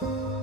うん。